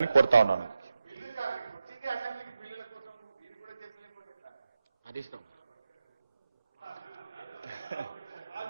కోరుతా ఉన్నాను.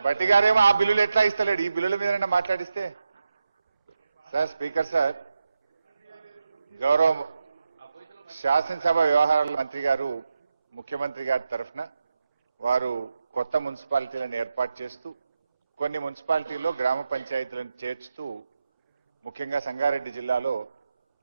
బట్టి గారేమో ఆ బిల్లులు ఎట్లా ఇస్తలేడు? ఈ బిల్లుల మీద మాట్లాడిస్తే? సార్ స్పీకర్ సార్ గౌరవ శాసనసభ వ్యవహారాల మంత్రి గారు ముఖ్యమంత్రి గారి తరఫున వారు కొత్త మున్సిపాలిటీలను ఏర్పాటు చేస్తూ కొన్ని మున్సిపాలిటీల్లో గ్రామ పంచాయతీలను చేర్చుతూ ముఖ్యంగా సంగారెడ్డి జిల్లాలో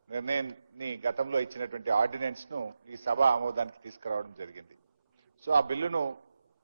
నిర్ణయాన్ని గతంలో ఇచ్చినటువంటి ఆర్డినెన్స్ను ఈ సభ ఆమోదానికి తీసుకురావడం జరిగింది. సో ఆ బిల్లును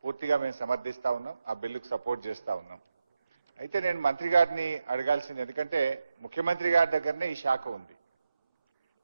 పూర్తిగా మేము సమర్థిస్తా ఉన్నాం ఆ బిల్లుకు సపోర్ట్ చేస్తా ఉన్నాం. అయితే నేను మంత్రి గారిని అడగాల్సింది ఎందుకంటే ముఖ్యమంత్రి గారి దగ్గరనే ఈ శాఖ ఉంది.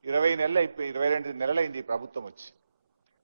ఇరవై నెలలు అయిపోయి ఇరవై రెండు నెలలైంది ఈ ప్రభుత్వం వచ్చి.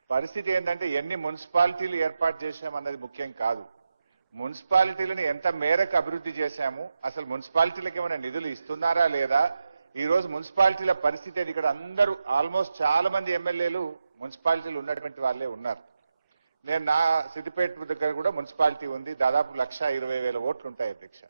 పరిస్థితి ఏంటంటే ఎన్ని మున్సిపాలిటీలు ఏర్పాటు చేశామన్నది ముఖ్యం కాదు. మున్సిపాలిటీలను ఎంత మేరకు అభివృద్ధి చేశాము అసలు మున్సిపాలిటీలకు ఏమైనా నిధులు ఇస్తున్నారా లేదా ఈ రోజు మున్సిపాలిటీల పరిస్థితి అది ఇక్కడ అందరూ ఆల్మోస్ట్ చాలా మంది ఎమ్మెల్యేలు మున్సిపాలిటీలు ఉన్నటువంటి వాళ్ళే ఉన్నారు. నేను నా సిద్దిపేట దగ్గర కూడా మున్సిపాలిటీ ఉంది. దాదాపు లక్ష ఇరవై వేల ఓట్లు ఉంటాయి అధ్యక్ష.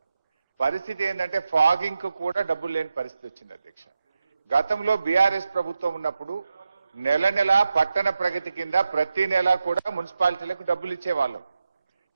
పరిస్థితి ఏంటంటే ఫాగింగ్కు కూడా డబ్బులు లేని పరిస్థితి వచ్చింది అధ్యక్ష. గతంలో బీఆర్ఎస్ ప్రభుత్వం ఉన్నప్పుడు నెల నెల పట్టణ ప్రగతి కింద ప్రతి నెల కూడా మున్సిపాలిటీలకు డబ్బులు ఇచ్చేవాళ్ళం.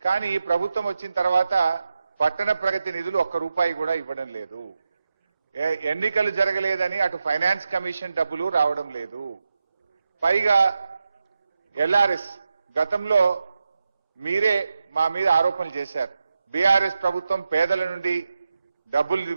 కానీ ఈ ప్రభుత్వం వచ్చిన తర్వాత పట్టణ ప్రగతి నిధులు ఒక్క రూపాయి కూడా ఇవ్వడం లేదు. ఎన్నికలు జరగలేదని అటు ఫైనాన్స్ కమిషన్ డబ్బులు రావడం లేదు. పైగా ఎల్ఆర్ఎస్ గతంలో మీరే మా మీద ఆరోపణలు చేశారు. బీఆర్ఎస్ ప్రభుత్వం పేదల నుండి డబ్బులు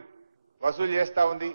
వసూలు చేస్తా ఉంది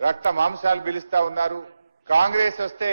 రక్త మాంసాలు పిలుస్తా ఉన్నారు. కాంగ్రెస్ వస్తే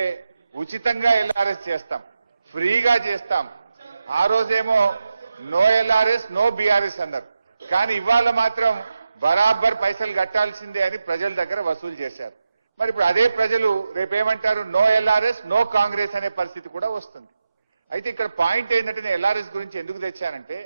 ఉచితంగా ఎల్ఆర్ఎస్ చేస్తాం ఫ్రీగా చేస్తాం. ఆ రోజేమో నో ఎల్ఆర్ఎస్ నో బీఆర్ఎస్ అన్నారు. కానీ ఇవాళ మాత్రం బరాబర్ పైసలు కట్టాల్సిందే అని ప్రజల దగ్గర వసూలు చేశారు. మరి ఇప్పుడు అదే ప్రజలు రేపేమంటారు? నో ఎల్ఆర్ఎస్ నో కాంగ్రెస్ అనే పరిస్థితి కూడా వస్తుంది. అయితే ఇక్కడ పాయింట్ ఏంటంటే నేను ఎల్ఆర్ఎస్ గురించి ఎందుకు తెచ్చానంటే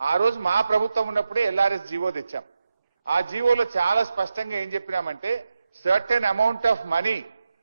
ఆ రోజు మా ప్రభుత్వం ఉన్నప్పుడే ఎల్ఆర్ఎస్ జీవో తెచ్చాం. ఆ జీవోలో చాలా స్పష్టంగా ఏం చెప్పినామంటే సర్టెన్ అమౌంట్ ఆఫ్ మనీ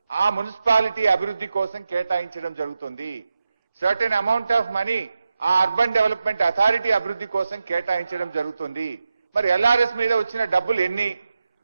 ఆ మున్సిపాలిటీ అభివృద్ధి కోసం కేటాయించడం జరుగుతుంది. సర్టెన్ అమౌంట్ ఆఫ్ మనీ ఆ అర్బన్ డెవలప్మెంట్ అథారిటీ అభివృద్ధి కోసం కేటాయించడం జరుగుతుంది. మరి ఎల్ఆర్ఎస్ మీద వచ్చిన డబ్బులు ఎన్ని?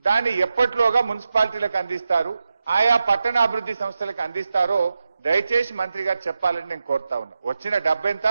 దాన్ని ఎప్పట్లోగా మున్సిపాలిటీలకు అందిస్తారు? ఆయా పట్టణ అభివృద్ధి సంస్థలకు అందిస్తారో దయచేసి మంత్రి గారు చెప్పాలని నేను కోరుతా ఉన్నా. వచ్చిన డబ్బెంత?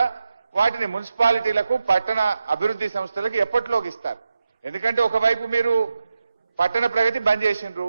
వాటిని మున్సిపాలిటీలకు పట్టణ అభివృద్ధి సంస్థలకు ఎప్పట్లోకి ఇస్తారు? ఎందుకంటే ఒకవైపు మీరు పట్టణ ప్రగతి బంద్ చేసిండ్రు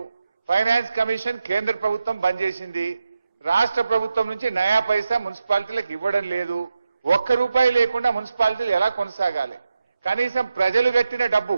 ఫైనాన్స్ కమిషన్ కేంద్ర ప్రభుత్వం బంద్ చేసింది రాష్ట్ర ప్రభుత్వం నుంచి నయా పైసా మున్సిపాలిటీలకు ఇవ్వడం లేదు ఒక్క రూపాయి లేకుండా మున్సిపాలిటీలు ఎలా కొనసాగాలి? కనీసం ప్రజలు కట్టిన డబ్బు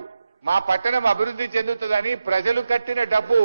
మా పట్టణం అభివృద్ధి చెందుతుందని ప్రజలు కట్టిన డబ్బు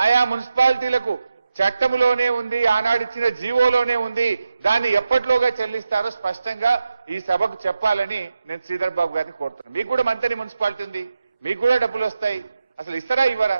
ఆయా మున్సిపాలిటీలకు చట్టంలోనే ఉంది ఆనాడిచ్చిన జీవోలోనే ఉంది. దాన్ని ఎప్పట్లోగా చెల్లిస్తారో స్పష్టంగా ఈ సభకు చెప్పాలని నేను శ్రీధర్ బాబు గారిని కోరుతున్నాను. మీకు కూడా మంత్రి మున్సిపాలిటీ ఉంది మీకు కూడా డబ్బులు వస్తాయి. అసలు ఇస్తారా ఇవ్వరా?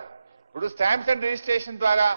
ఇప్పుడు స్టాంప్స్ అండ్ రిజిస్ట్రేషన్ ద్వారా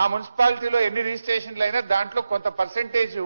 ఆ మున్సిపాలిటీలో ఎన్ని రిజిస్ట్రేషన్లు అయినా దాంట్లో కొంత పర్సెంటేజ్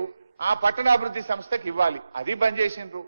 ఆ పట్టణ అభివృద్ధి సంస్థకి ఇవ్వాలి. అది బంద్ చేసిండ్రు.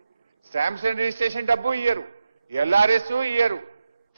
శాంసంగ్ రిజిస్ట్రేషన్ డబ్బు ఇయ్యరు ఎల్ఆర్ఎస్ ఇయ్యరు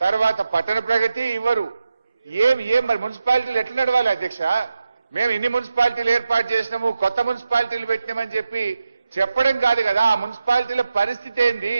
తర్వాత పట్టణ ప్రగతి ఇవ్వరు. ఏం ఏం మరి మున్సిపాలిటీలు ఎట్లా నడవాలి అధ్యక్ష? మేము ఇన్ని మున్సిపాలిటీలు ఏర్పాటు చేసినాము కొత్త మున్సిపాలిటీలు పెట్టినామని చెప్పి చెప్పడం కాదు కదా ఆ మున్సిపాలిటీల పరిస్థితి ఏంది?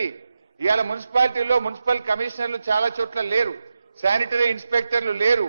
ఇవాళ మున్సిపాలిటీలో మున్సిపల్ కమిషనర్లు చాలా చోట్ల లేరు శానిటరీ ఇన్స్పెక్టర్లు లేరు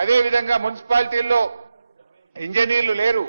అదే విధంగా మున్సిపాలిటీల్లో ఇంజనీర్లు లేరు.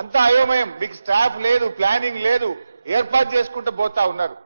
అంతా అయోమయం మీకు స్టాఫ్ లేదు ప్లానింగ్ లేదు ఏర్పాటు చేసుకుంటూ పోతా ఉన్నారు.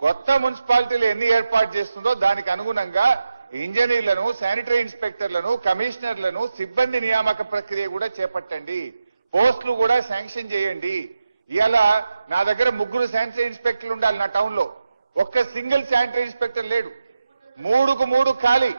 కొత్త మున్సిపాలిటీలు ఎన్ని ఏర్పాటు చేస్తుందో దానికి అనుగుణంగా ఇంజనీర్లను శానిటరీ ఇన్స్పెక్టర్లను కమిషనర్లను సిబ్బంది నియామక ప్రక్రియ కూడా చేపట్టండి. పోస్టులు కూడా శాంక్షన్ చేయండి. ఇలా నా దగ్గర ముగ్గురు శానిటరీ ఇన్స్పెక్టర్లు ఉండాలి నా టౌన్లో ఒక్క సింగిల్ శానిటరీ ఇన్స్పెక్టర్ లేడు. మూడుకు మూడు ఖాళీ.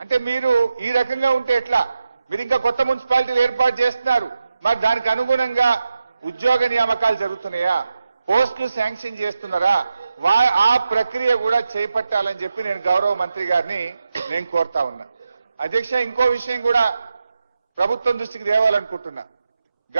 అంటే మీరు ఈ రకంగా ఉంటే ఎట్లా? మీరు ఇంకా కొత్త మున్సిపాలిటీలు ఏర్పాటు చేస్తున్నారు. మరి దానికి అనుగుణంగా ఉద్యోగ నియామకాలు జరుగుతున్నాయా? పోస్టులు శాంక్షన్ చేస్తున్నారా? వా- ఆ ప్రక్రియ కూడా చేపట్టాలని చెప్పి నేను గౌరవ మంత్రి గారిని నేను కోరుతా ఉన్నా. అధ్యక్ష ఇంకో విషయం కూడా ప్రభుత్వం దృష్టికి తేవాలనుకుంటున్నా.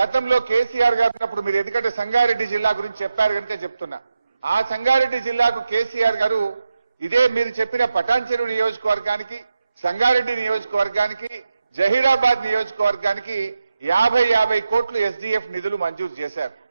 గతంలో కేసీఆర్ గారు ఉన్నప్పుడు మీరు ఎందుకంటే సంగారెడ్డి జిల్లా గురించి చెప్పారు కనుక చెప్తున్నా. ఆ సంగారెడ్డి జిల్లాకు కేసీఆర్ గారు ఇదే మీరు చెప్పిన పటాన్చెరు నియోజకవర్గానికి సంగారెడ్డి నియోజకవర్గానికి జహీరాబాద్ నియోజకవర్గానికి యాభై యాభై కోట్లు ఎస్డీఎఫ్ నిధులు మంజూరు చేశారు.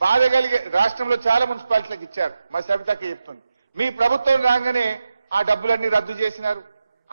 బాధ కలిగే రాష్ట్రంలో చాలా మున్సిపాలిటీలకు ఇచ్చారు. మా సవితకి చెప్తుంది. మీ ప్రభుత్వం రాగానే ఆ డబ్బులన్నీ రద్దు చేసినారు.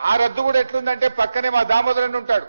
ఆ రద్దు కూడా ఎట్లుందంటే పక్కనే మా దామోదరన్ ఉంటాడు.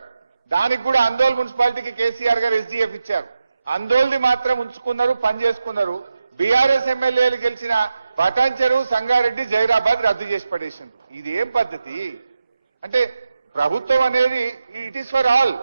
దానికి కూడా అందోల్ మున్సిపాలిటీకి కేసీఆర్ గారు ఎస్డీఎఫ్ ఇచ్చారు. అందోల్ది మాత్రం ఉంచుకున్నారు పని చేసుకున్నారు. బీఆర్ఎస్ ఎమ్మెల్యేలు గెలిచిన పటాన్చెరు సంగారెడ్డి జైరాబాద్ రద్దు చేసి పడేసిండ్రు. ఇది ఏం పద్ధతి? అంటే ప్రభుత్వం అనేది it is for all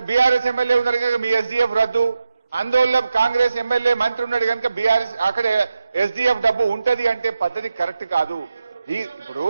BRS MLA ఉన్నారు కదా మీ ఎస్డీఎఫ్ రద్దు ఆందోళన కాంగ్రెస్ ఎమ్మెల్యే మంత్రి ఉన్నాడు కనుక బీఆర్ఎస్ అక్కడ ఎస్డీఎఫ్ డబ్బు ఉంటది అంటే పద్ధతి కరెక్ట్ కాదు. ఈ ఇప్పుడు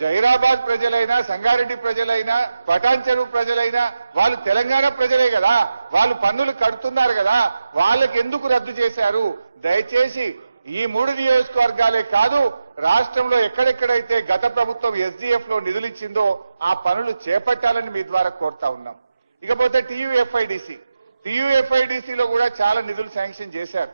జైరాబాద్ ప్రజలైనా సంగారెడ్డి ప్రజలైనా పటాన్ చెరువు ప్రజలైనా వాళ్ళు తెలంగాణ ప్రజలే కదా. వాళ్ళు పన్నులు కడుతున్నారు కదా. వాళ్ళకి ఎందుకు రద్దు చేశారు? దయచేసి ఈ మూడు నియోజకవర్గాలే కాదు రాష్ట్రంలో ఎక్కడెక్కడైతే గత ప్రభుత్వం ఎస్డీఎఫ్లో నిధులు ఇచ్చిందో ఆ పనులు చేపట్టాలని మీ ద్వారా కోరుతా ఉన్నాం. ఇకపోతే టీయూఎఫ్ఐడిసి టీయూఎఫ్ఐడిసిలో కూడా చాలా నిధులు శాంక్షన్ చేశారు.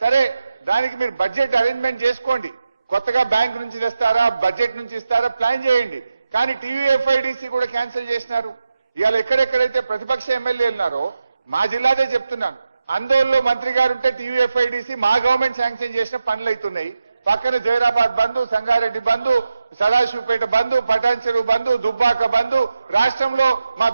సరే దానికి మీరు బడ్జెట్ అరేంజ్మెంట్ చేసుకోండి. కొత్తగా బ్యాంక్ నుంచి తెస్తారా బడ్జెట్ నుంచి ఇస్తారా ప్లాన్ చేయండి. కానీ టీయూఎఫ్ఐడిసి కూడా క్యాన్సిల్ చేసినారు. ఇవాళ ఎక్కడెక్కడైతే ప్రతిపక్ష ఎమ్మెల్యేలు ఉన్నారో మా జిల్లాదే చెప్తున్నాను. అందోల్లో మంత్రి గారు ఉంటే టీయూఎఫ్ఐడిసి మా గవర్నమెంట్ శాంక్షన్ చేసిన పనులు అవుతున్నాయి పక్కన జైరాబాద్ బంధు సంగారెడ్డి బంధు సదాశివపేట బంధు పటాన్ చెరువు బంధు దుబ్బాక బంధు. రాష్ట్రంలో మా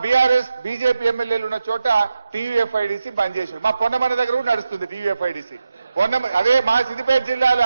బీఆర్ఎస్ బీజేపీ ఎమ్మెల్యేలు ఉన్న చోట టీయూఎఫ్ఐడిసి బంద్ చేశారు. మా పొన్నమన దగ్గర కూడా నడుస్తుంది టీయూఎఫ్ఐడిసి పొన్నమ అదే మా సిద్దిపేట జిల్లాల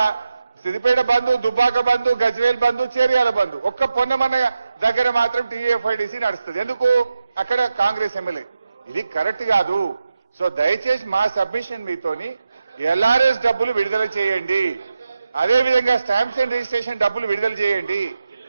సిద్దిపేట బంధు దుబ్బాక బంధు గజ్వేల్ బంధు చేరియాల బంధు. ఒక్క పొన్నమన్న దగ్గర మాత్రం టీయూఎఫ్ఐడిసి నడుస్తుంది. ఎందుకు? అక్కడ కాంగ్రెస్ ఎమ్మెల్యే. ఇది కరెక్ట్ కాదు. సో దయచేసి మా సబ్మిషన్ మీతోని ఎల్ఆర్ఎస్ డబ్బులు విడుదల చేయండి. అదే విధంగా స్టాంప్స్ అండ్ రిజిస్ట్రేషన్ డబ్బులు విడుదల చేయండి.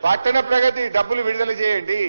పట్టణ ప్రగతి డబ్బులు విడుదల చేయండి.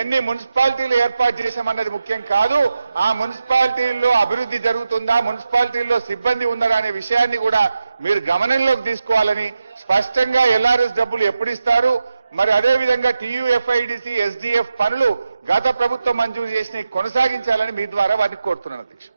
ఎన్ని మున్సిపాలిటీలు ఏర్పాటు చేశామన్నది ముఖ్యం కాదు. ఆ మున్సిపాలిటీల్లో అభివృద్ధి జరుగుతుందా మున్సిపాలిటీల్లో సిబ్బంది ఉన్నారా అనే విషయాన్ని కూడా మీరు గమనంలోకి తీసుకోవాలని స్పష్టంగా ఎల్ఆర్ఎస్ డబ్బులు ఎప్పుడు ఇస్తారు? మరి అదే విధంగా టీయూఎఫ్ఐడిసి ఎస్డిఎఫ్ పనులు గత ప్రభుత్వం మంజూరు చేసిన కొనసాగించాలని మీ ద్వారా వారిని కోరుతున్నాను అధ్యక్ష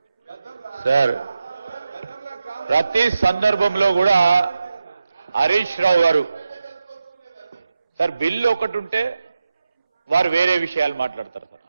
సార్ ప్రతి సందర్భంలో కూడా హరీష్ రావు గారు. సార్ బిల్లు ఒకటి ఉంటే వారు వేరే విషయాలు మాట్లాడతారు సార్.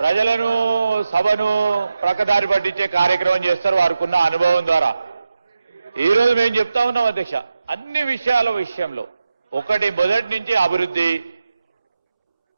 ప్రజలను సభను ప్రకదారి పట్టించే కార్యక్రమం చేస్తారు వారికున్న అనుభవం ద్వారా. ఈ రోజు మేము చెప్తా ఉన్నాం అధ్యక్ష అన్ని విషయాల విషయంలో. ఒకటి మొదటి నుంచి అభివృద్ధి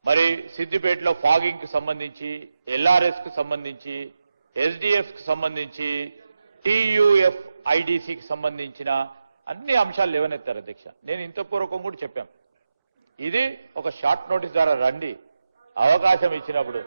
మరి సిద్దిపేటలో ఫాగింగ్కు సంబంధించి ఎల్ఆర్ఎస్కు సంబంధించి ఎస్డిఎఫ్కు సంబంధించి టియుఎఫ్ ఐడిసికి సంబంధించిన అన్ని అంశాలు లేవనెత్తారు అధ్యక్ష. నేను ఇంత పూర్వకం కూడా చెప్పాం. ఇది ఒక షార్ట్ నోటీస్ ద్వారా రండి. అవకాశం ఇచ్చినప్పుడు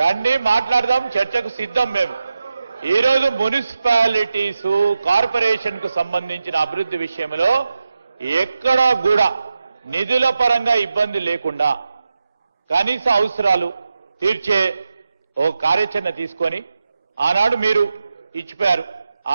రండి మాట్లాడదాం చర్చకు సిద్ధం మేము. ఈ రోజు మున్సిపాలిటీస్ కార్పొరేషన్కు సంబంధించిన అభివృద్ధి విషయంలో ఎక్కడా కూడా నిధుల పరంగా ఇబ్బంది లేకుండా కనీస అవసరాలు తీర్చే ఓ కార్యాచరణ తీసుకొని ఆనాడు మీరు ఇచ్చిపోయారు.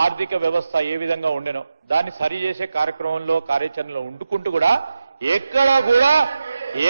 ఆర్థిక వ్యవస్థ ఏ విధంగా ఉండెనో దాన్ని సరి చేసే కార్యక్రమంలో కార్యాచరణలో ఉండుకుంటూ కూడా ఎక్కడ కూడా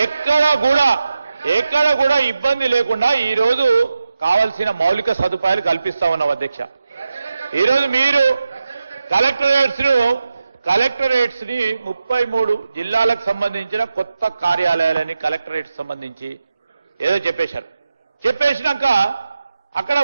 ఎక్కడ కూడా ఎక్కడ కూడా ఇబ్బంది లేకుండా ఈరోజు కావలసిన మౌలిక సదుపాయాలు కల్పిస్తా ఉన్నాం అధ్యక్ష. ఈ రోజు మీరు కలెక్టరేట్స్ను కలెక్టరేట్స్ని ముప్పై మూడు జిల్లాలకు సంబంధించిన కొత్త కార్యాలయాలని కలెక్టరేట్ సంబంధించి ఏదో చెప్పేశారు. చెప్పేసినాక అక్కడ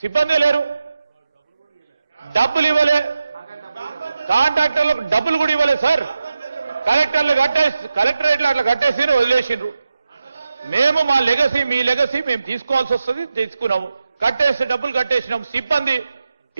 సిబ్బంది లేరు. డబ్బులు ఇవ్వలే. కాంట్రాక్టర్లకు డబ్బులు కూడా ఇవ్వలేదు సార్. కలెక్టర్లు కట్టేసి కలెక్టరేట్లు అట్లా కట్టేసి వదిలేసిండ్రు మేము మా లెగసీ మీ లెగసీ మేము తీసుకోవాల్సి వస్తుంది తీసుకున్నాము. కట్టేసి డబ్బులు కట్టేసినాం సిబ్బంది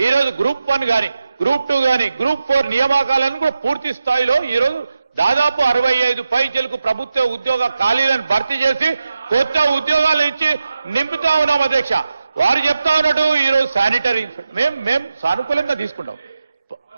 ఈ రోజు గ్రూప్ వన్ గాని గ్రూప్ టూ గాని గ్రూప్ ఫోర్ నియామకాలను కూడా పూర్తి స్థాయిలో ఈ రోజు దాదాపు అరవై ఐదు పైచలకు ప్రభుత్వ ఉద్యోగ ఖాళీలను భర్తీ చేసి కొత్త ఉద్యోగాలు ఇచ్చి నింపుతా ఉన్నాం అధ్యక్ష. వారు చెప్తా ఉన్నట్టు ఈరోజు శానిటరీ మేము మేము సానుకూలంగా తీసుకుంటాం.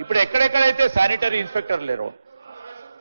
ఇప్పుడు ఎక్కడెక్కడైతే శానిటరీ ఇన్స్పెక్టర్ లేరో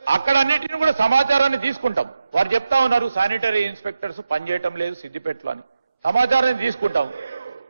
అక్కడ అన్నిటిని కూడా సమాచారాన్ని తీసుకుంటాం. వారు చెప్తా ఉన్నారు శానిటరీ ఇన్స్పెక్టర్స్ పనిచేయటం లేదు సిద్దిపేటలో అని. సమాచారాన్ని తీసుకుంటాం.